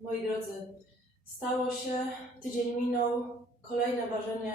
Moi drodzy, stało się, tydzień minął, kolejne ważenie,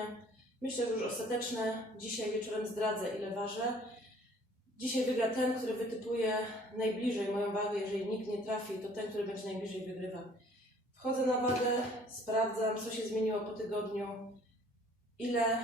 myślę, że już ostateczne. Dzisiaj wieczorem zdradzę, ile ważę. Dzisiaj wygra ten, który wytypuje najbliżej moją wagę. Jeżeli nikt nie trafi, to ten, który będzie najbliżej wygrywa. Wchodzę na wagę, sprawdzam, co się zmieniło po tygodniu, ile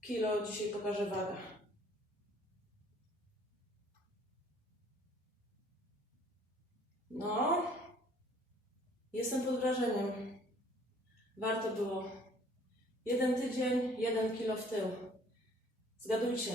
kilo dzisiaj pokaże waga. No, jestem pod wrażeniem. Warto było. Jeden tydzień, jeden kilo w tył. Zgadujcie.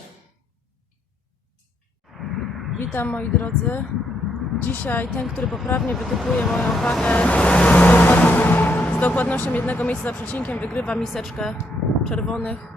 Witam moi drodzy. Dzisiaj ten, który poprawnie wytypuje moją wagę z dokładnością jednego miejsca za przecinkiem, wygrywa miseczkę czerwonych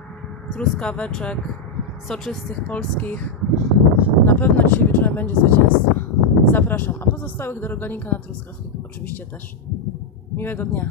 truskaweczek, soczystych, polskich. Na pewno dzisiaj wieczorem będzie zwycięstwo. Zapraszam. Pozostałych do rogalnika na truskawki oczywiście też. Miłego dnia.